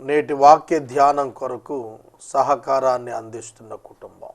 నేటి వాక్య ధ్యానం కొరకు సహకారాన్ని అందిస్తున్న కుటుంబం.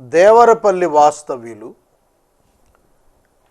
దేవరపల్లి వాస్తవ్యులు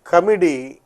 కమిడి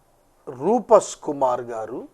రూపస్ కుమార్ గారు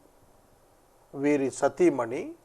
వీరి సతీమణి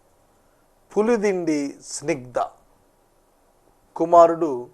పులిదిండి స్నిగ్ధ కుమారుడు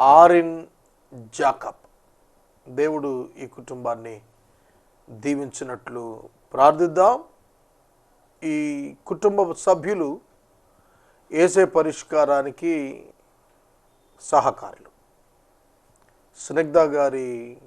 ఆరిన్ జాకబ్. దేవుడు ఈ కుటుంబాన్ని దీవించినట్లు ప్రార్థిద్దాం. ఈ కుటుంబ సభ్యులు ఏసే పరిష్కారానికి సహకారులు. స్నిగ్ధ గారి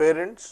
పేరెంట్స్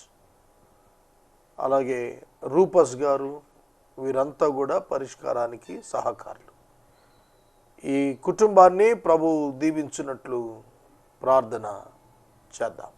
అలాగే రూపస్ గారు వీరంతా కూడా పరిష్కారానికి సహకారులు. ఈ కుటుంబాన్ని ప్రభు దీవించినట్లు ప్రార్థన చేద్దాం.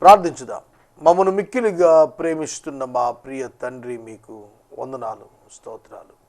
ప్రార్థించుదాం. మమ్మను మిక్కిలిగా ప్రేమిస్తున్న మా ప్రియ తండ్రి మీకు వందనాలు. స్తోత్రాలు.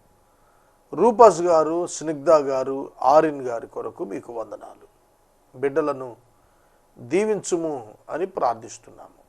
రూపస్ గారు స్నిగ్ధ గారు ఆరిన్ గారి కొరకు మీకు వందనాలు. బిడ్డలను దీవించుము అని ప్రార్థిస్తున్నాము.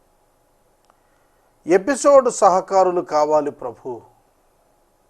ఎపిసోడ్ సహకారులు కావాలి ప్రభు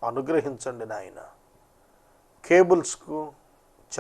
అనుగ్రహించండి నాయన. కేబుల్స్కు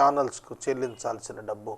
ఛానల్స్కు చెల్లించాల్సిన డబ్బు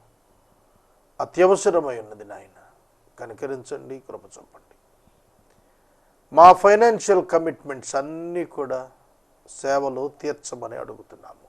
అత్యవసరమై ఉన్నది నాయన. కనికరించండి కృప చూపండి మా ఫైనాన్షియల్ కమిట్మెంట్స్ అన్నీ కూడా సేవలు తీర్చమని అడుగుతున్నాము.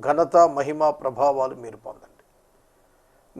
ఘనత మహిమ ప్రభావాలు మీరు పొందండి.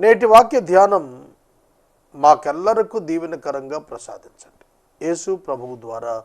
నేటి వాక్య ధ్యానం మాకెల్లరకు దీవెనకరంగా ప్రసాదించండి. యేసు ప్రభువు ద్వారా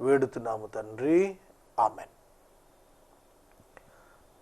వేడుతున్నాము తండ్రి. ఆమెన్.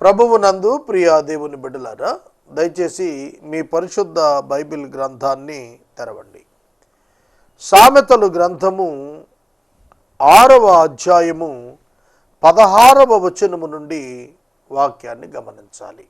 ప్రభువు నందు ప్రియా దేవుని బిడ్డలారా దయచేసి మీ పరిశుద్ధ బైబిల్ గ్రంథాన్ని తెరవండి. సామెతలు గ్రంథము ఆరవ అధ్యాయము పదహారవ వచనము నుండి వాక్యాన్ని గమనించాలి.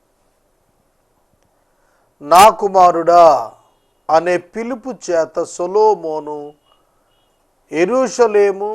నా కుమారుడా అనే పిలుపు చేత సొలోమోను ఎరుషలేము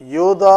యోధా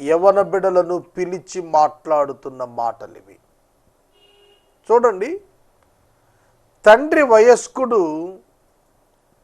యవన బిడలను పిలిచి మాట్లాడుతున్న మాటలివి. చూడండి తండ్రి వయస్కుడు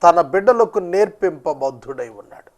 తన బిడ్డలకు నేర్పింపబద్ధుడై ఉన్నాడు.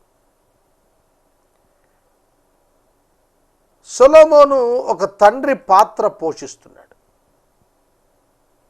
సొలోమోను ఒక తండ్రి పాత్ర పోషిస్తున్నాడు.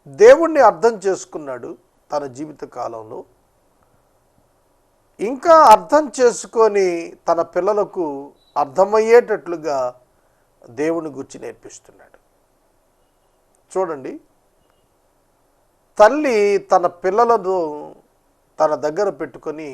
దేవుణ్ణి అర్థం చేసుకున్నాడు తన జీవిత కాలంలో. ఇంకా అర్థం చేసుకొని తన పిల్లలకు అర్థమయ్యేటట్లుగా దేవుని గురించి నేర్పిస్తున్నాడు. చూడండి తల్లి తన పిల్లలను తన దగ్గర పెట్టుకొని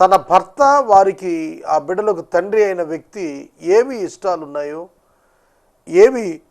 తన భర్త వారికి ఆ బిడ్డలకు తండ్రి అయిన వ్యక్తి ఏవి ఇష్టాలు ఉన్నాయో ఏవి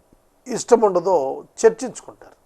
ఇష్టం ఉండదో చర్చించుకుంటారు.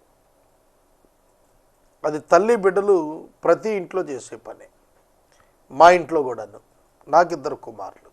అది తల్లి బిడ్డలు ప్రతి ఇంట్లో చేసే పని. మా ఇంట్లో కూడాను. నాకిద్దరు కుమారులు.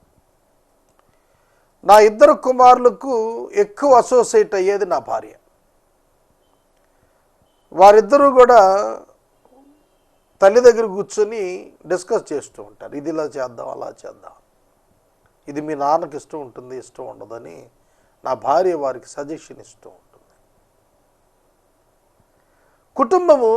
నా ఇద్దరు కుమారులకు ఎక్కువ అసోసియేట్ అయ్యేది నా భార్య. వారిద్దరూ కూడా తల్లి దగ్గర కూర్చొని డిస్కస్ చేస్తూ ఉంటారు. ఇది ఇలా చేద్దాం అలా చేద్దాం. ఇది మీ నాన్నకి ఇష్టం ఉంటుంది ఇష్టం ఉండదని నా భార్య వారికి సజెషన్ ఇస్తూ ఉంటుంది. కుటుంబము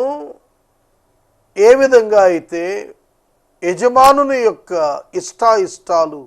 ఏ విధంగా అయితే యజమానుని యొక్క ఇష్టాయిష్టాలు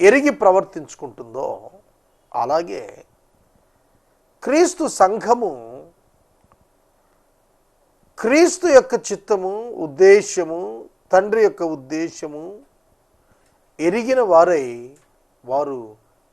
ఎరిగి ప్రవర్తించుకుంటుందో అలాగే క్రీస్తు సంఘము క్రీస్తు యొక్క చిత్తము ఉద్దేశ్యము తండ్రి యొక్క ఉద్దేశము ఎరిగిన వారై వారు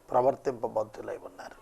ప్రవర్తింపబద్ధులై ఉన్నారు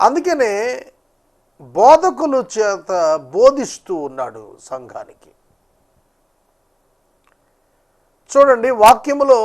అందుకనే బోధకులు చేత బోధిస్తూ ఉన్నాడు సంఘానికి. చూడండి వాక్యములో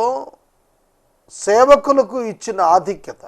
సేవకులకు ఇచ్చిన ఆధిక్యత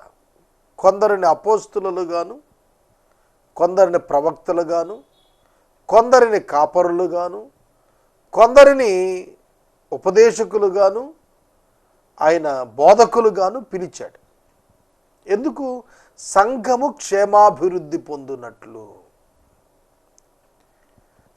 కొందరిని అపోస్తులుగాను కొందరిని ప్రవక్తలుగాను కొందరిని కాపరులుగాను కొందరిని ఉపదేశకులుగాను ఆయన బోధకులుగాను పిలిచాడు. ఎందుకు? సంఘము క్షేమాభివృద్ధి పొందునట్లు.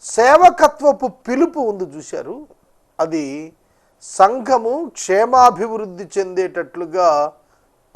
సేవకత్వపు పిలుపు ఉంది చూశారు. అది సంఘము క్షేమాభివృద్ధి చెందేటట్లుగా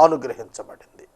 అనుగ్రహించబడింది.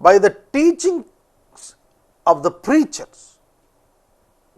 By the teaching of the preachers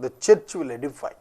the church will edify.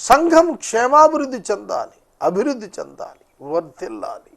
సంఘం క్షేమాభివృద్ధి చెందాలి అభివృద్ధి చెందాలి వర్తిల్లాలి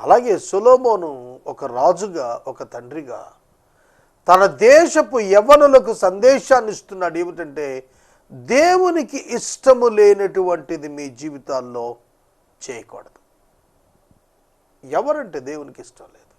అలాగే సొలోమోను ఒక రాజుగా ఒక తండ్రిగా తన దేశపు యవ్వనులకు సందేశాన్ని ఇస్తున్నాడు. ఏమిటంటే దేవునికి ఇష్టము లేనటువంటిది మీ జీవితాల్లో చేయకూడదు. ఎవరంటే దేవునికి ఇష్టం లేదు.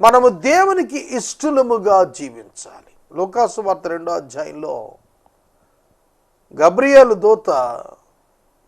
మనము దేవునికి ఇష్టలముగా జీవించాలి. లోకాసు వార్త రెండో అధ్యాయంలో గబ్రియేలు దూత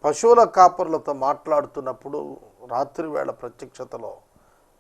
పశువుల కాపర్లతో మాట్లాడుతున్నప్పుడు రాత్రి వేళ ప్రత్యక్షతలో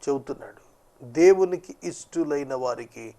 చెబుతున్నాడు దేవునికి ఇష్టులైన వారికి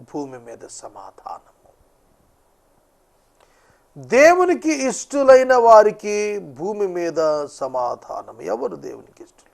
భూమి మీద సమాధానము. దేవునికి ఇష్టులైన వారికి భూమి మీద సమాధానం ఎవరు దేవునికి ఇష్టం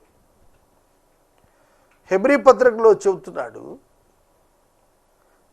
హెబ్రి పత్రికలో చెబుతున్నాడు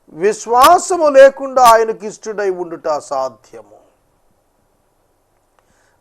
విశ్వాసము లేకుండా ఆయనకి ఇష్టడై ఉండుట అసాధ్యము.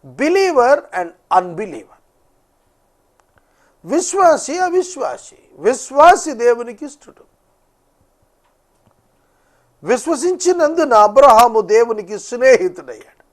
బిలీవర్ అండ్ అన్బిలీవర్ విశ్వాసి అవిశ్వాసి. విశ్వాసి దేవునికి ఇష్టడు. విశ్వసించినందున అబ్రహాము దేవునికి స్నేహితుడయ్యాడు.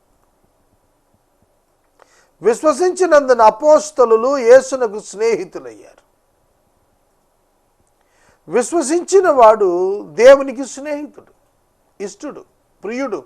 విశ్వసించినందున అపోస్తలు యేసునకు స్నేహితులయ్యారు. విశ్వసించిన వాడు దేవునికి స్నేహితుడు ఇష్టుడు ప్రియుడు.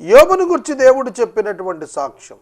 యోగుని గురించి దేవుడు చెప్పినటువంటి సాక్ష్యం.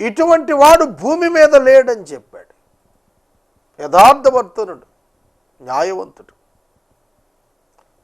ఇటువంటి వాడు భూమి మీద లేడని చెప్పాడు. యథార్థవర్తనుడు న్యాయవంతుడు.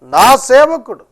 నా సేవకుడు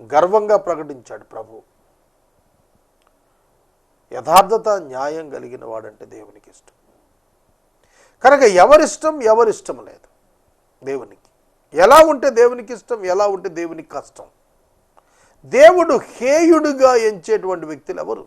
గర్వంగా ప్రకటించాడు ప్రభువు యథార్థత న్యాయం కలిగిన వాడంటే దేవునికి ఇష్టం. కనుక ఎవరిష్టం ఎవరిష్టం లేదు దేవునికి. ఎలా ఉంటే దేవునికి ఇష్టం ఎలా ఉంటే దేవునికి కష్టం. దేవుడు హేయుడుగా ఎంచేటువంటి వ్యక్తులు ఎవరు?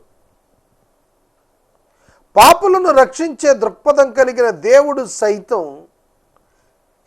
పాపులను రక్షించే దృక్పథం కలిగిన దేవుడు సైతం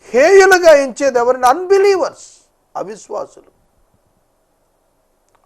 హేయులుగా ఎంచేది ఎవరిని అన్బిలీవర్స్ అవిశ్వాసులు.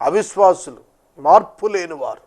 అవిశ్వాసులు మార్పు లేని వారు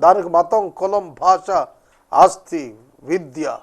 దానికి మతం కులం భాష ఆస్తి విద్య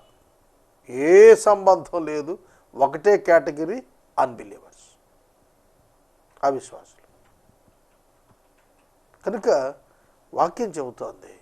ఏ సంబంధం లేదు. ఒకటే కేటగిరీ అన్బిలీవర్స్ అవిశ్వాసులు. కనుక వాక్యం చెబుతోంది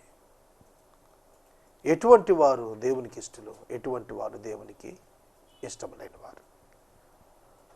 ఎటువంటి వారు దేవునికి ఇష్టలు ఎటువంటి వారు దేవునికి ఇష్టమైన వారు?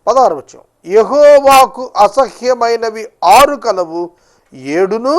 పదహారు వచ్చాం యహోవాకు అసహ్యమైనవి ఆరు కలవు ఏడును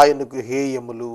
ఆయనకు హేయములు.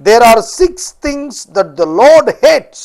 There are six things that the Lord hates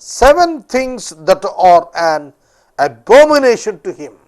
seven things that are an abomination to him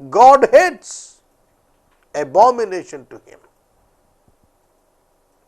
God hates abomination to him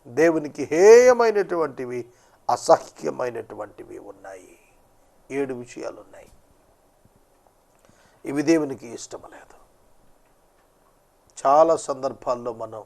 దేవునికి హేయమైనటువంటివి అసహ్యమైనటువంటివి ఉన్నాయి. ఏడు విషయాలు ఉన్నాయి ఇవి దేవునికి ఇష్టం లేదు. చాలా సందర్భాల్లో మనం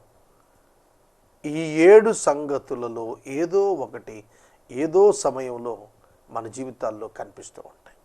ఈ ఏడు సంగతులలో ఏదో ఒకటి ఏదో సమయంలో మన జీవితాల్లో కనిపిస్తూ ఉంటాయి.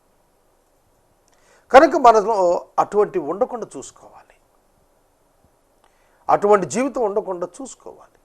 కనుక మనలో అటువంటి ఉండకుండా చూసుకోవాలి. అటువంటి జీవితం ఉండకుండా చూసుకోవాలి.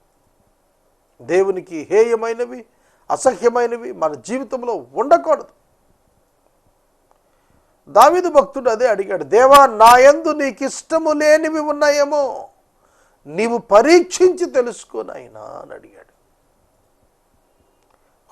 దేవునికి హేయమైనవి అసహ్యమైనవి మన జీవితంలో ఉండకూడదు. దావిదు భక్తుడు అదే అడిగాడు దేవా నాయందు నీకు ఇష్టము లేనివి ఉన్నాయేమో నీవు పరీక్షించి తెలుసుకోనైనా అని అడిగాడు.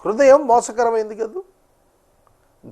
హృదయం మోసకరమైంది కదా?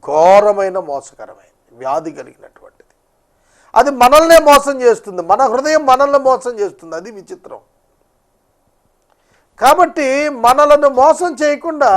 ఘోరమైన మోసకరమైంది వ్యాధి కలిగినటువంటిది. అది మనల్నే మోసం చేస్తుంది మన హృదయం మనల్ని మోసం చేస్తుంది అది విచిత్రం. కాబట్టి మనలను మోసం చేయకుండా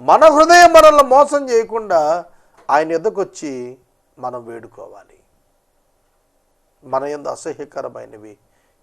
మన హృదయం మనల్ని మోసం చేయకుండా ఆయన ఎద్దకు వచ్చి మనం వేడుకోవాలి. మన ఎందు అసహ్యకరమైనవి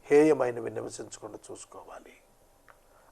హేయమైనవి నివసించకుండా చూసుకోవాలి.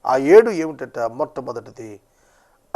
ఆ ఏడు ఏమిటట మొట్టమొదటిది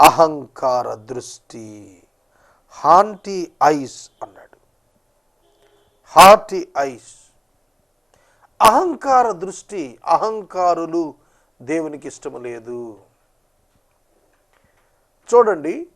అహంకార దృష్టి. హాంటీ ఐస్ అన్నాడు. Haughty eyes. అహంకార దృష్టి అహంకారులు దేవునికి ఇష్టం లేదు. చూడండి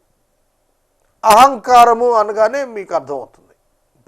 అహంకారము అనగానే మీకు అర్థమవుతుంది.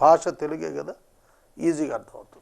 భాష తెలుగే కదా ఈజీగా అర్థమవుతుంది.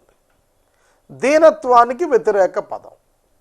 దీనత్వానికి వ్యతిరేక పదం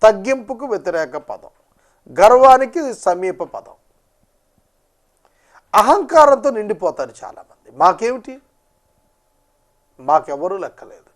తగ్గింపుకు వ్యతిరేక పదం గర్వానికి సమీప పదం. అహంకారంతో నిండిపోతారు చాలామంది. మాకేమిటి? మాకెవరూ లెక్కలేదు.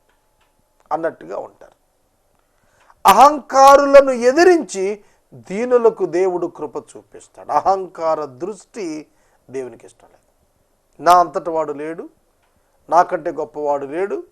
అన్నట్టుగా ఉంటారు. అహంకారులను ఎదిరించి దీనులకు దేవుడు కృప చూపిస్తాడు. అహంకార దృష్టి దేవునికి ఇష్టం లేదు. నా అంతటి వాడు లేడు నాకంటే గొప్పవాడు లేడు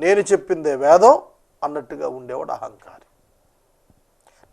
నేను చెప్పిందే వేదం అన్నట్టుగా ఉండేవాడు అహంకారి.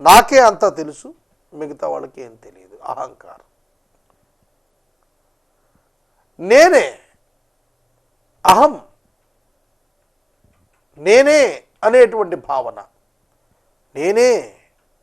నాకే అంతా తెలుసు మిగతా వాళ్ళకి ఏం తెలియదు అహంకారం. నేనే అహం నేనే అనేటువంటి భావన. నేనే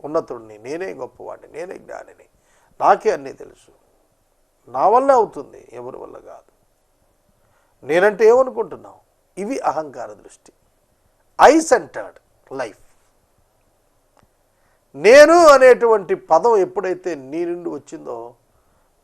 ఉన్నతుడిని నేనే గొప్పవాడిని నేనే జ్ఞానిని. నాకే అన్నీ తెలుసు. నా వల్ల అవుతుంది ఎవరి వల్ల కాదు. నేనంటే ఏమనుకుంటున్నావు? ఇవి అహంకార దృష్టి. I centred life. నేను అనేటువంటి పదం ఎప్పుడైతే నీ నుండి వచ్చిందో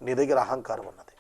నీ దగ్గర అహంకారం ఉన్నది.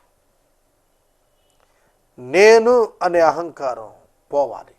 నేను అనే అహంకారం పోవాలి.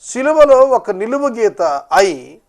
సిలువలో ఒక నిలువ గీత అయి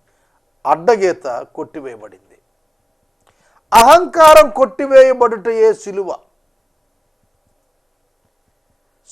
అడ్డగీత కొట్టివేయబడింది. అహంకారం కొట్టివేయబడుటయే సిలువ?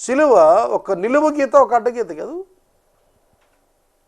సిలువ ఒక నిలువు గీత ఒక అడ్డగీత కాదు.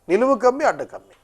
నిలువు కమ్మి అడ్డకమ్మి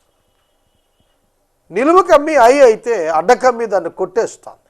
నిలువు కమ్మి అయి అయితే అడ్డకమ్మి దాన్ని కొట్టేస్తుంది.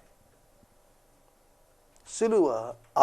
సిలువ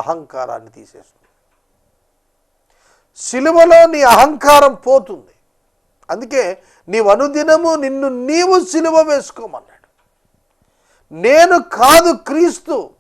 అహంకారాన్ని తీసేస్తుంది. సిలువలో నీ అహంకారం పోతుంది. అందుకే నీవు అనుదినము నిన్ను నీవు సిలువ వేసుకోమన్నాడు. నేను కాదు క్రీస్తు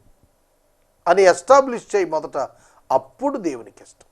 అని ఎస్టాబ్లిష్ చేయి మొదట. అప్పుడు దేవునికి ఇష్టం.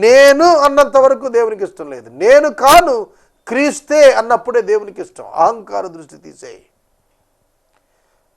నేను అన్నంత వరకు దేవునికి ఇష్టం లేదు. నేను కాను క్రీస్తే అన్నప్పుడే దేవునికి ఇష్టం. అహంకార దృష్టి తీసేయి.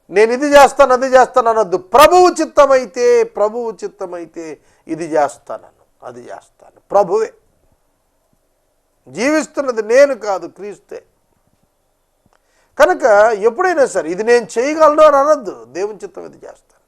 నేను ఇది చేస్తాను అది చేస్తాను అనొద్దు ప్రభువు చిత్తమైతే ప్రభువు చిత్తమైతే ఇది చేస్తానను అది చేస్తాను. ప్రభువే. జీవిస్తున్నది నేను కాదు క్రీస్తే. కనుక ఎప్పుడైనా సరే ఇది నేను చేయగలను అని అనొద్దు. దేవుని చిత్తం ఇది చేస్తాను.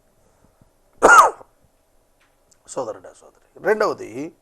సోదరుడా సోదరి రెండవది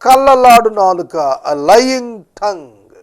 కళ్ళలాడు నాలుక లయింగ్ టంగ్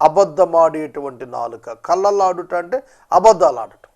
అబద్ధమాడేటువంటి నాలుక. కళ్ళలాడుట అంటే అబద్ధాలు ఆడటం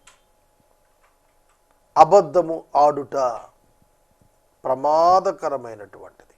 అబద్ధము ఆడుట ప్రమాదకరమైనటువంటిది.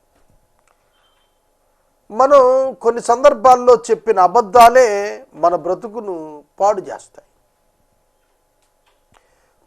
మనం కొన్ని సందర్భాల్లో చెప్పిన అబద్ధాలే మన బ్రతుకును పాడు చేస్తాయి.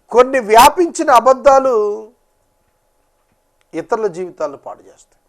కొన్ని వ్యాపించిన అబద్ధాలు ఇతరుల జీవితాలను పాడు చేస్తాయి.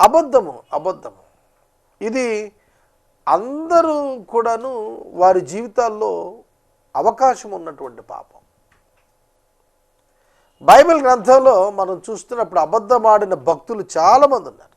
అబద్ధము అబద్ధము. ఇది అందరూ కూడాను వారి జీవితాల్లో అవకాశం ఉన్నటువంటి పాపం. బైబిల్ గ్రంథంలో మనం చూస్తున్నప్పుడు అబద్ధమాడిన భక్తులు చాలామంది ఉన్నారు.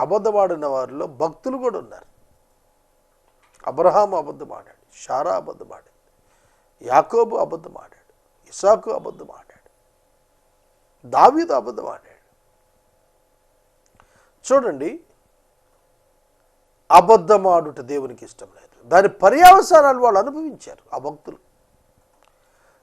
అబద్ధమాడిన వారిలో భక్తులు కూడా ఉన్నారు. అబ్రహాం అబద్ధమాడాడు షారా అబద్ధమాడాడు యాకోబు అబద్ధమాడాడు ఇసాకు అబద్ధమాడాడు దావీదు అబద్ధమాడాడు. చూడండి అబద్ధమాడుట దేవునికి ఇష్టం లేదు. దాని పర్యావసానాలు వాళ్ళు అనుభవించారు ఆ భక్తులు.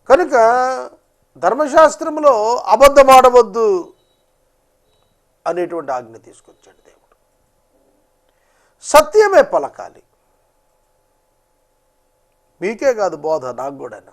కనుక ధర్మశాస్త్రంలో అబద్ధమాడవద్దు అనేటువంటి ఆజ్ఞ తీసుకొచ్చాడు దేవుడు. సత్యమే పలకాలి. మీకే కాదు బోధ నాకు కూడాను.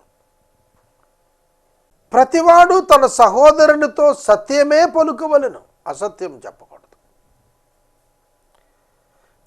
ప్రతివాడు తన సహోదరునితో సత్యమే పలుకవలను అసత్యం చెప్పకూడదు.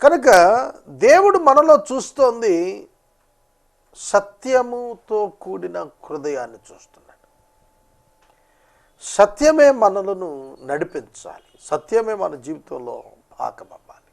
కనుక దేవుడు మనలో చూస్తోంది సత్యముతో కూడిన హృదయాన్ని చూస్తున్నాడు. సత్యమే మనలను నడిపించాలి సత్యమే మన జీవితంలో భాగమవ్వాలి.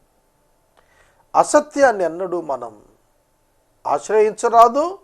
అసత్యాన్ని ఎన్నడూ మనం ఆశ్రయించరాదు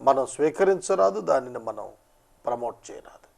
మనం స్వీకరించరాదు దానిని మనం ప్రమోట్ చేయరాదు.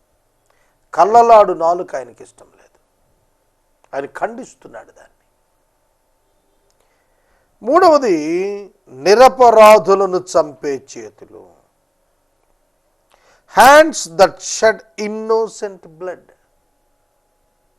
కళ్ళలాడు నాలుక ఆయనకి ఇష్టం లేదు. ఆయన ఖండిస్తున్నాడు దాన్ని. మూడవది నిరపరాధులను చంపే చేతులు. Hands that shed innocent blood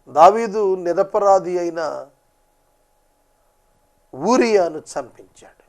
దావీదు నిరపరాధి అయిన ఊరియాను చంపించాడు.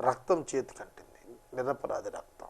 రక్తం చేతికంటింది నిరపరాధి రక్తం.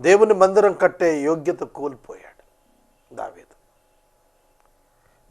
దేవుని మందిరం కట్టే యోగ్యత కోల్పోయాడు దావేదు.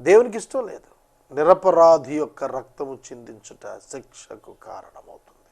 దేవునికి ఇష్టం లేదు. నిరపరాధి యొక్క రక్తము చిందించుట శిక్షకు కారణమవుతుంది.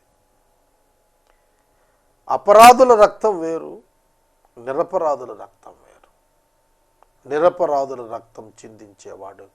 అపరాధుల రక్తం వేరు నిరపరాధుల రక్తం వేరు. నిరపరాధుల రక్తం చిందించేవాడు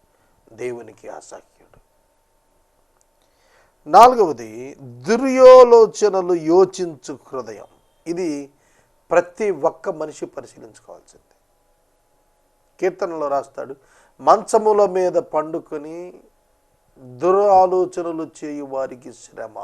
దేవునికి అసహ్యుడు నాలుగవది దుర్యోలోచనలు యోచించు హృదయం. ఇది ప్రతి ఒక్క మనిషి పరిశీలించుకోవాల్సింది. కీర్తనలో రాస్తాడు మంచముల మీద పండుకొని దురాలోచనలు చేయు వారికి శ్రమ.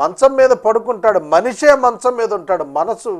మంచం మీద పడుకుంటాడు మనిషే మంచం మీద ఉంటాడు మనసు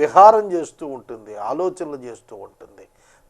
విహారం చేస్తూ ఉంటుంది ఆలోచనలు చేస్తూ ఉంటుంది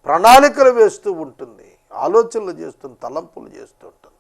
ప్రణాళికలు వేస్తూ ఉంటుంది ఆలోచనలు చేస్తుంది తలంపులు చేస్తూ ఉంటుంది.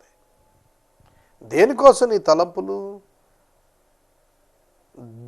దేనికోసం ఈ తలంపులు?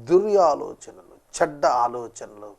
దుర్యాలోచనలు చెడ్డ ఆలోచనలు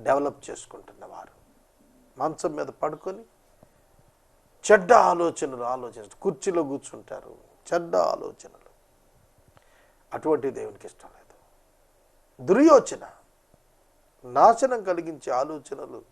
డెవలప్ చేసుకుంటున్న వారు. మంచం మీద పడుకొని చెడ్డ ఆలోచనలు ఆలోచిస్తారు కుర్చీలో కూర్చుంటారు. చెడ్డ ఆలోచనలు. అటువంటి దేవునికి ఇష్టం లేదు. దుర్యోచన నాశనం కలిగించే ఆలోచనలు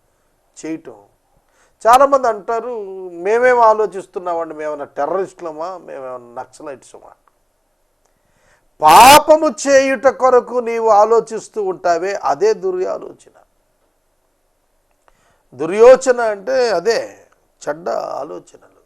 చేయటం చాలామంది అంటారు మేమేం ఆలోచిస్తున్నామండి? మేమైనా టెర్రరిస్టులమా? మేమేమన్నా నక్సలైట్సమా? పాపము చేయుట కొరకు నీవు ఆలోచిస్తూ ఉంటావే అదే దుర్యాలోచన. దుర్యోచన అంటే అదే చెడ్డ ఆలోచనలు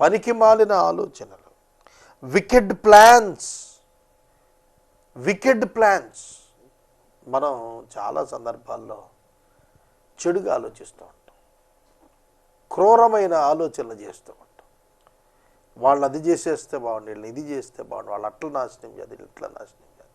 పనికి మాలిన ఆలోచనలు. Wicked plans wicked plans. మనం చాలా సందర్భాల్లో చెడుగా ఆలోచిస్తూ ఉంటాం. క్రూరమైన ఆలోచనలు చేస్తూ ఉంటాం. వాళ్ళు అది చేసేస్తే బాగుండు వీళ్ళని ఇది చేస్తే బాగుండు వాళ్ళు అట్లా నాశనం చేయాలి వీళ్ళు ఇట్లా నాశనం చేయాలి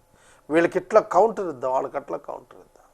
వీళ్ళకి ఇట్లా కౌంటర్ ఇద్దాం వాళ్ళకి అట్లా కౌంటర్ ఇద్దాం.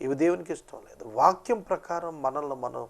ఇవి దేవునికి ఇష్టం లేదు. వాక్యం ప్రకారం మనల్ని మనం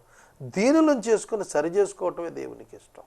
దీనులను చేసుకుని సరి చేసుకోవటమే దేవునికి ఇష్టం.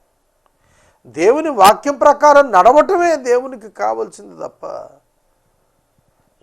దేవుని వాక్యం ప్రకారం నడవటమే దేవునికి కావాల్సింది తప్ప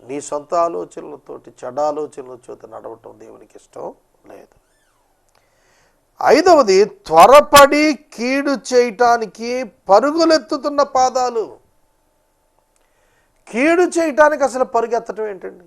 నీ సొంత ఆలోచనలతోటి చెడ ఆలోచనలతో నడవటం దేవునికి ఇష్టం లేదు. ఐదవది త్వరపడి కీడు చేయటానికి పరుగులెత్తుతున్న పాదాలు. కీడు చేయటానికి అసలు పరుగెత్తటం ఏంటండి?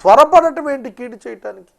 త్వరపడటం ఏంటి కీడు చేయటానికి?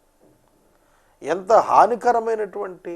ఎంత హానికరమైనటువంటి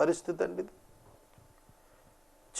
పరిస్థితి అండి ఇది.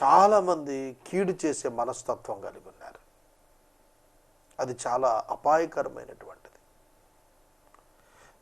చాలామంది కీడు చేసే మనస్తత్వం కలిగి ఉన్నారు. అది చాలా అపాయకరమైనటువంటిది.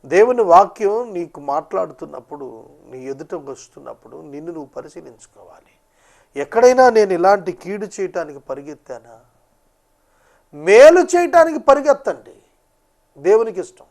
దేవుని వాక్యం నీకు మాట్లాడుతున్నప్పుడు నీ ఎదుట వస్తున్నప్పుడు నిన్ను నువ్వు పరిశీలించుకోవాలి. ఎక్కడైనా నేను ఇలాంటి కీడు చేయటానికి పరిగెత్తానా? మేలు చేయటానికి పరిగెత్తండి. దేవునికి ఇష్టం.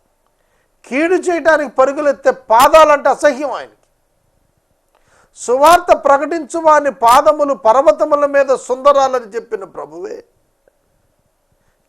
కీడు చేయటానికి పరుగులెత్తే పాదాలంటే అసహ్యం ఆయనకి. సువార్త ప్రకటించు వాని పాదములు పర్వతముల మీద సుందరాలని చెప్పిన ప్రభువే.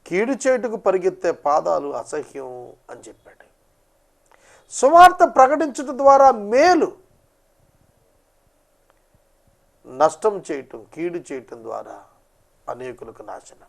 కీడు చేటుకు పరిగెత్తే పాదాలు అసహ్యం అని చెప్పాడు. సువార్త ప్రకటించడం ద్వారా మేలు నష్టం చేయటం కీడు చేయటం ద్వారా అనేకులకు నాశనం.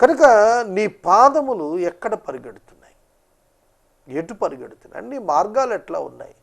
కనుక నీ పాదములు ఎక్కడ పరిగెడుతున్నాయి? ఎటు పరిగెడుతున్నాయి? నీ మార్గాలు ఎట్లా ఉన్నాయి?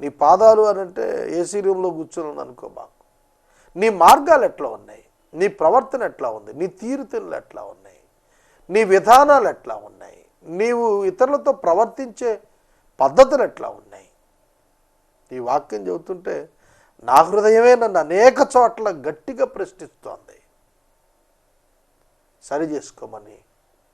నీ పాదాలు అని అంటే ఏసీ రూమ్లో కూర్చొని అనుకో మాకు. నీ మార్గాలు ఎట్లా ఉన్నాయి? నీ ప్రవర్తన ఎట్లా ఉంది? నీ తీరుతెనులు ఎట్లా ఉన్నాయి? నీ విధానాలు ఎట్లా ఉన్నాయి? నీవు ఇతరులతో ప్రవర్తించే పద్ధతులు ఎట్లా ఉన్నాయి? ఈ వాక్యం చెబుతుంటే నా హృదయమే నన్ను అనేక చోట్ల గట్టిగా ప్రశ్నిస్తోంది. సరి చేసుకోమని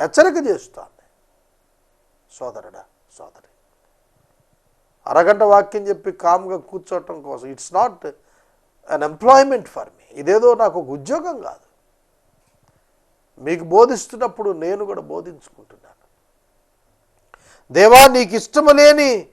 హెచ్చరిక చేస్తోంది. సోదరుడా సోదరి అరగంట వాక్యం చెప్పి కామ్గా కూర్చోవటం కోసం it's not unemployment for me ఇదేదో నాకు ఒక ఉద్యోగం కాదు. మీకు బోధిస్తున్నప్పుడు నేను కూడా బోధించుకుంటున్నాను. దేవా నీకు ఇష్టము లేని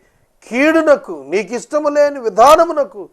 కీడునకు నీకు ఇష్టము లేని విధానమునకు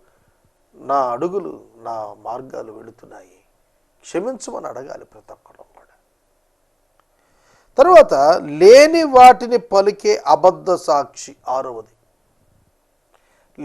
నా అడుగులు నా మార్గాలు వెళుతున్నాయి. క్షమించమని అడగాలి ప్రతి ఒక్కడం కూడా. తరువాత లేని వాటిని పలికే అబద్ధ సాక్షి ఆరవది.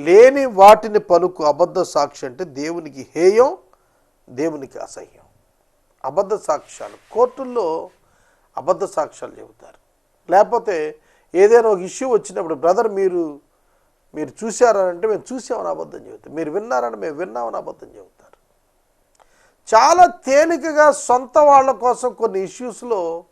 లేని వాటిని పలుకు అబద్ధ సాక్షి అంటే దేవునికి హేయం దేవునికి అసహ్యం. అబద్ధ సాక్ష్యాలు. కోర్టుల్లో అబద్ధ సాక్ష్యాలు చెబుతారు. లేకపోతే ఏదైనా ఒక ఇష్యూ వచ్చినప్పుడు బ్రదర్ మీరు మీరు చూశారనంటే మేము చూసామని అబద్ధం చెబుతాం మీరు విన్నారని మేము విన్నామని అబద్ధం చెబుతారు. చాలా తేలికగా సొంత వాళ్ళ కోసం కొన్ని ఇష్యూస్లో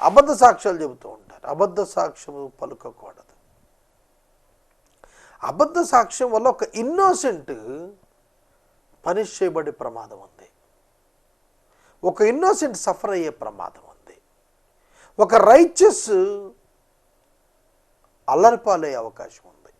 అబద్ధ సాక్ష్యాలు చెబుతూ ఉంటారు. అబద్ధ సాక్ష్యము పలుకకూడదు. అబద్ధ సాక్ష్యం వల్ల ఒక ఇన్నోసెంట్ పనిష్ చేయబడే ప్రమాదం ఉంది. ఒక ఇన్నోసెంట్ సఫర్ అయ్యే ప్రమాదం ఉంది. ఒక రైచస్ అల్లరిపాలే అవకాశం ఉంది.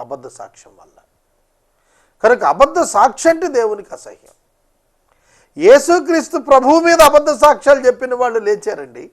అబద్ధ సాక్ష్యం వల్ల. కనుక అబద్ధ సాక్ష్యం అంటే దేవునికి అసహ్యం. యేసుక్రీస్తు ప్రభువు మీద అబద్ధ సాక్ష్యాలు చెప్పిన వాళ్ళు లేచారండి.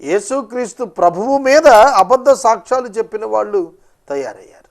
యేసుక్రీస్తు ప్రభువు మీద అబద్ధ సాక్ష్యాలు చెప్పిన వాళ్ళు తయారయ్యారు.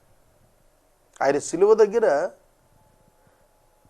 ఆయన సిలువ దగ్గర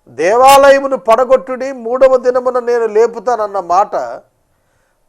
దేవాలయమును పడగొట్టుడి మూడవ దినమున నేను లేపుతానన్న మాట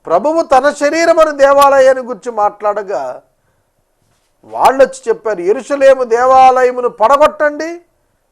ప్రభువు తన శరీరమని దేవాలయాన్ని గురించి మాట్లాడగా వాళ్ళొచ్చి చెప్పారు ఎరుసలేము దేవాలయమును పడగొట్టండి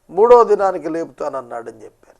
మూడో దినానికి లేపుతానన్నాడని చెప్పారు.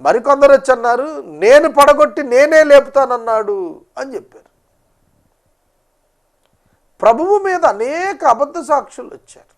మరికొందరు వచ్చి అన్నారు నేను పడగొట్టి నేనే లేపుతానన్నాడు అని చెప్పారు. ప్రభువు మీద అనేక అబద్ధ సాక్షులు వచ్చారు.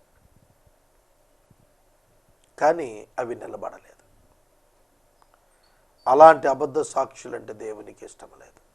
కానీ అవి నిలబడలేదు. అలాంటి అబద్ధ సాక్షులంటే దేవునికి ఇష్టం లేదు.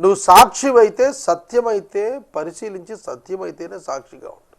నువ్వు సాక్షివైతే సత్యమైతే పరిశీలించి సత్యమైతేనే సాక్షిగా ఉండు.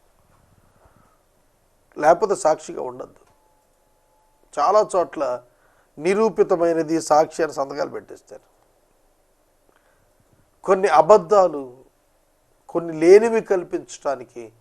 లేకపోతే సాక్షిగా ఉండద్దు. చాలా చోట్ల నిరూపితమైనది సాక్షి అని సంతకాలు పెట్టేస్తారు. కొన్ని అబద్ధాలు కొన్ని లేనివి కల్పించడానికి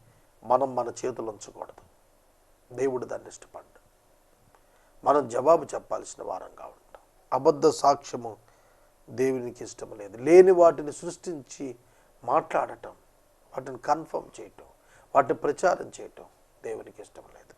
మనం మన చేతులు ఉంచకూడదు. దేవుడు దాన్ని ఇష్టపడ్డాడు. మనం జవాబు చెప్పాల్సిన వారంగా ఉంటాం. అబద్ధ సాక్ష్యము దేవునికి ఇష్టం లేదు. లేని వాటిని సృష్టించి మాట్లాడటం వాటిని కన్ఫర్మ్ చేయటం వాటిని ప్రచారం చేయటం దేవునికి ఇష్టం లేదు.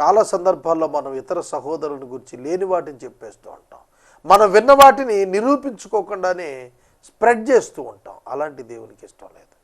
చాలా సందర్భాల్లో మనం ఇతర సహోదరుని గురించి లేని వాటిని చెప్పేస్తూ ఉంటాం. మనం విన్న వాటిని నిరూపించుకోకుండానే స్ప్రెడ్ చేస్తూ ఉంటాం. అలాంటి దేవునికి ఇష్టం లేదు.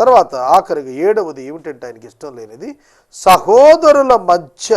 తర్వాత ఆఖరిగా ఏడవది ఏమిటంటే ఆయనకి ఇష్టం లేనిది సహోదరుల మధ్య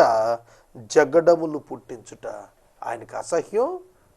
జగడములు పుట్టించుట. ఆయనకి అసహ్యం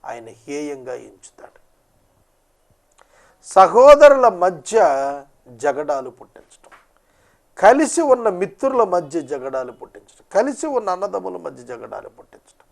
ఆయన హేయంగా ఎంచుతాడు. సహోదరుల మధ్య జగడాలు పుట్టించటం. కలిసి ఉన్న మిత్రుల మధ్య జగడాలు పుట్టించడం కలిసి ఉన్న అన్నదమ్ముల మధ్య జగడాలు పుట్టించడం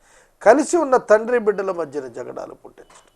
కలిసి ఉన్న తండ్రి బిడ్డల మధ్యన జగడాలు పుట్టించడం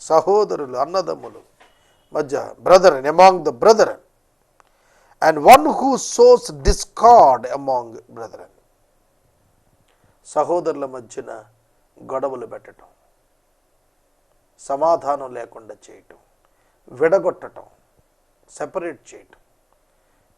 సహోదరులు అన్నదమ్ములు మధ్య brethren among the brethren and one who sows discord among brethren సహోదరుల మధ్యన గొడవలు పెట్టడం సమాధానం లేకుండా చేయటం విడగొట్టటం సెపరేట్ చేయటం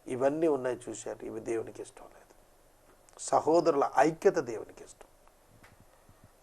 ఇవన్నీ ఉన్నాయి చూశారు. ఇవి దేవునికి ఇష్టం లేదు. సహోదరుల ఐక్యత దేవునికి ఇష్టం.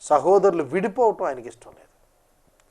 సహోదరులు విడిపోవటం ఆయనకి ఇష్టం లేదు.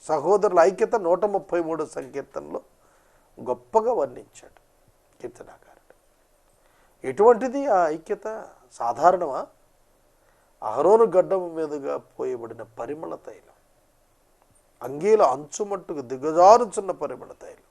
సహోదరుల ఐక్యత నూట ముప్పై మూడు సంకీర్తనలో గొప్పగా వర్ణించాడు కీర్తనాకారుడు. ఎటువంటిది ఆ ఐక్యత? సాధారణమా? అహరోను గడ్డం మీదుగా పోయబడిన పరిమళ తైలం అంగీల అంచుమట్టుకు దిగజారుచున్న పరిమళ తైలం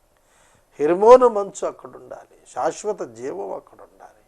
హిర్మోను మంచు అక్కడ ఉండాలి శాశ్వత జీవం అక్కడ ఉండాలి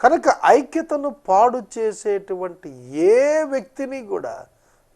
కనుక ఐక్యతను పాడు చేసేటువంటి ఏ వ్యక్తిని కూడా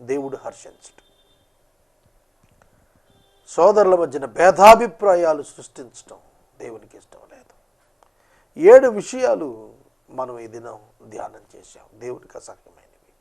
దేవుడు హర్షించడు. సోదరుల మధ్యన భేదాభిప్రాయాలు సృష్టించడం దేవునికి ఇష్టం లేదు. ఏడు విషయాలు మనం ఈ దినం ధ్యానం చేశాం. దేవునికి అసహ్యమైనవి.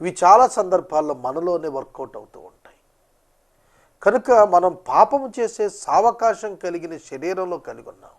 ఇవి చాలా సందర్భాల్లో మనలోనే వర్కౌట్ అవుతూ ఉంటాయి. కనుక మనం పాపము చేసే సావకాశం కలిగిన శరీరంలో కలిగి ఉన్నాం.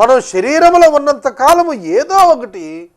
మనం శరీరంలో ఉన్నంత కాలము ఏదో ఒకటి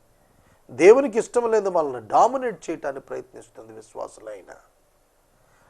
దేవునికి ఇష్టం లేదు. మనల్ని డామినేట్ చేయటానికి ప్రయత్నిస్తుంది విశ్వాసులైనా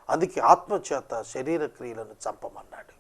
అందుకే ఆత్మచేత శరీర క్రియలను చంపమన్నాడు.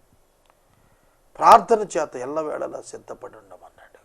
ప్రార్థన చేత ఎల్లవేళలా సిద్ధపడి ఉండమన్నాడు.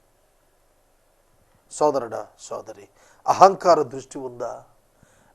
సోదరుడా సోదరి అహంకార దృష్టి ఉందా?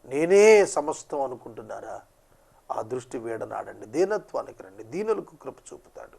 నేనే సమస్తం అనుకుంటున్నారా? ఆ దృష్టి వేడనాడండి. దీనత్వానికి రండి. దీనులకు కృప చూపుతాడు.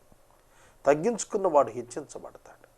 తగ్గించుకున్న వాడు హెచ్చించబడతాడు.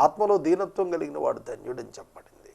ఆత్మలో దీనత్వం కలిగిన వాడు ధన్యుడని చెప్పబడింది.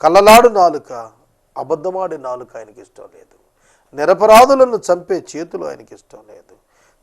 కళ్ళలాడు నాలుక అబద్ధమాడే నాలుక ఆయనకి ఇష్టం లేదు. నిరపరాధులను చంపే చేతులు ఆయనకి ఇష్టం లేదు.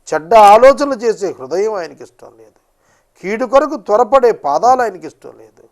చెడ్డ ఆలోచనలు చేసే హృదయం ఆయనకి ఇష్టం లేదు. కీడు కొరకు త్వరపడే పాదాలు ఆయనకి ఇష్టం లేదు.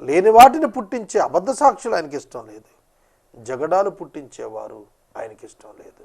లేని వాటిని పుట్టించే అబద్ధ సాక్షులు ఆయనకి ఇష్టం లేదు. జగడాలు పుట్టించేవారు ఆయనకి ఇష్టం లేదు.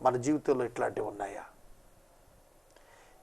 మన జీవితంలో ఇట్లాంటివి ఉన్నాయా?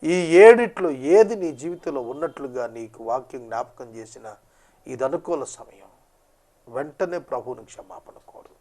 ఈ ఏడిట్లో ఏది నీ జీవితంలో ఉన్నట్లుగా నీకు వాక్యం జ్ఞాపకం చేసిన ఇది అనుకూల సమయం. వెంటనే ప్రభువుని క్షమాపణ కోరు.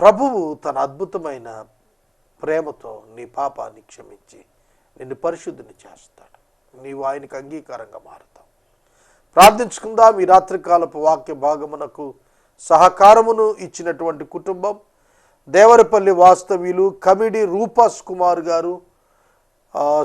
ప్రభువు తన అద్భుతమైన ప్రేమతో నీ పాపాన్ని క్షమించి నిన్ను పరిశుద్ధిని చేస్తాడు. నీవు ఆయనకు అంగీకారంగా మారుతావు. ప్రార్థించుకుందాం. ఈ రాత్రికాలపు వాక్య భాగమునకు సహకారమును ఇచ్చినటువంటి కుటుంబం దేవరపల్లి వాస్తవ్యులు కమిడి రూపాస్ కుమార్ గారు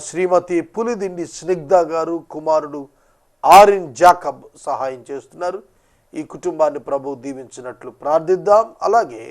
శ్రీమతి పులిదిండి స్నిగ్ధ గారు కుమారుడు ఆరిన్ జాకబ్ సహాయం చేస్తున్నారు. ఈ కుటుంబాన్ని ప్రభు దీవించినట్లు ప్రార్థిద్దాం. అలాగే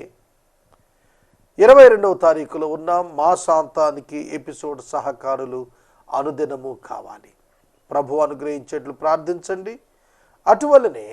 ఇరవై రెండవ తారీఖులో ఉన్న మా సాంతానికి ఎపిసోడ్ సహకారులు అనుదినము కావాలి. ప్రభు అనుగ్రహించేట్లు ప్రార్థించండి. అటువలనే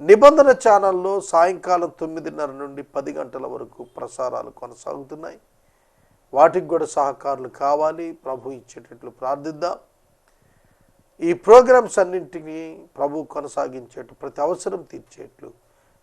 నిబంధన ఛానల్లో సాయంకాలం తొమ్మిదిన్నర నుండి పది గంటల వరకు ప్రసారాలు కొనసాగుతున్నాయి. వాటికి కూడా సహకారులు కావాలి. ప్రభు ఇచ్చేటట్లు ప్రార్థిద్దాం. ఈ ప్రోగ్రామ్స్ అన్నింటినీ ప్రభు కొనసాగించేట్టు ప్రతి అవసరం తీర్చేట్లు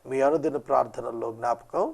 మీ అనుదిన ప్రార్థనల్లో జ్ఞాపకం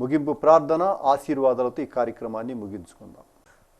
ముగింపు ప్రార్థన ఆశీర్వాదాలతో ఈ కార్యక్రమాన్ని ముగించుకుందాం.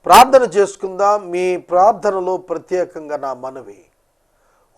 ప్రార్థన చేసుకుందాం. మీ ప్రార్థనలో ప్రత్యేకంగా నా మనవి.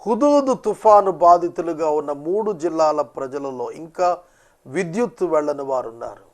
హుదూదు తుఫాను బాధితులుగా ఉన్న మూడు జిల్లాల ప్రజలలో ఇంకా విద్యుత్ వెళ్ళని వారు ఉన్నారు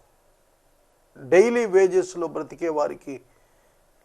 డైలీ వేజెస్లో బ్రతికే వారికి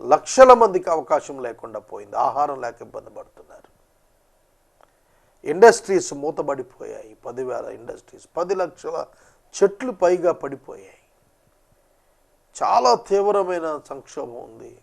లక్షల మందికి అవకాశం లేకుండా పోయింది. ఆహారం లేక ఇబ్బంది పడుతున్నారు. ఇండస్ట్రీస్ మూతబడిపోయాయి. పదివేల ఇండస్ట్రీస్ పది లక్షల చెట్లు పైగా పడిపోయాయి. చాలా తీవ్రమైన సంక్షోభం ఉంది.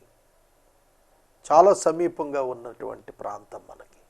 చాలా సమీపంగా ఉన్నటువంటి ప్రాంతం మనకి.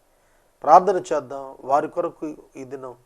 ప్రార్థన చేద్దాం. వారి కొరకు ఈ దినం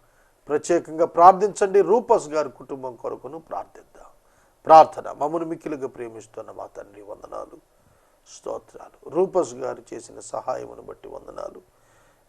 ప్రత్యేకంగా ప్రార్థించండి. రూపస్ గారి కుటుంబం కొరకును ప్రార్థిద్దాం. ప్రార్థన. మమ్మను మిక్కిలుగా ప్రేమిస్తున్న మా తండ్రి వందనాలు. స్తోత్రాలు. రూపస్ గారు చేసిన సహాయమును బట్టి వందనాలు.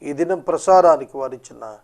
ఈ దినం ప్రసారానికి వారిచ్చిన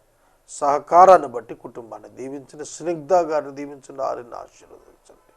సహకారాన్ని బట్టి కుటుంబాన్ని దీవించిన స్నిగ్ధ గారిని దీవించిన వారిని ఆశీర్వదించండి.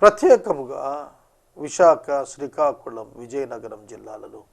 ప్రత్యేకముగా విశాఖ శ్రీకాకుళం విజయనగరం జిల్లాలలో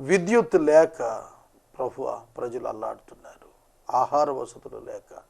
విద్యుత్ లేక ప్రభు ప్రజలు అల్లాడుతున్నారు. ఆహార వసతులు లేక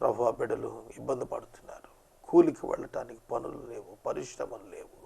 ప్రభు బిడ్డలు ఇబ్బంది పడుతున్నారు. కూలికి వెళ్ళటానికి పనులు లేవు పరిశ్రమలు లేవు.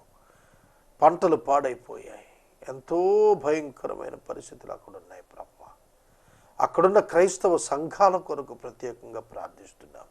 పంటలు పాడైపోయాయి. ఎంతో భయంకరమైన పరిస్థితులు అక్కడ ఉన్నాయి ప్రభు అక్కడున్న క్రైస్తవ సంఘాల కొరకు ప్రత్యేకంగా ప్రార్థిస్తున్నాం.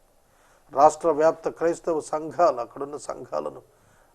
రాష్ట్ర వ్యాప్త క్రైస్తవ సంఘాలు అక్కడున్న సంఘాలను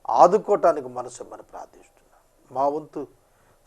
ఆదుకోవటానికి మనసు మనం ప్రార్థిస్తున్నాం. మా వంతు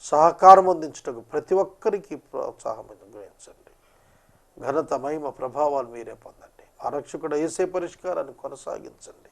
సహకారం అందించటకు ప్రతి ఒక్కరికి ప్రోత్సాహం అనుగ్రహించండి. ఘనత మహిమ ప్రభావాలు మీరే పొందండి. ఆరక్షకుడు వేసే పరిష్కారాన్ని కొనసాగించండి.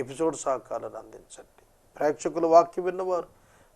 ఎపిసోడ్ సహకారాన్ని అందించండి. ప్రేక్షకులు వాక్యం విన్నవారు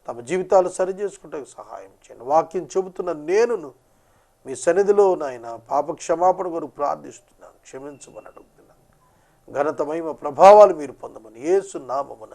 తమ జీవితాలు సరిచేసుకుంటే సహాయం చేయండి. వాక్యం చెబుతున్న నేనును మీ సన్నిధిలో నాయన పాప క్షమాపణ కొరకు ప్రార్థిస్తున్నాను. క్షమించమని అడుగుతున్నాను ఘనతమైన ప్రభావాలు మీరు పొందమని ఏసు నామమున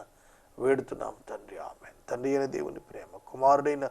వేడుతున్నాం తండ్రి. ఆమె తండ్రి అయిన దేవుని ప్రేమ కుమారుడైన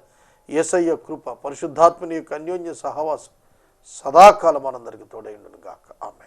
యేసయ్య కృప పరిశుద్ధాత్మని యొక్క అన్యోన్య సహవాసం సదాకాలం మనందరికి తోడైండును గాక ఆమె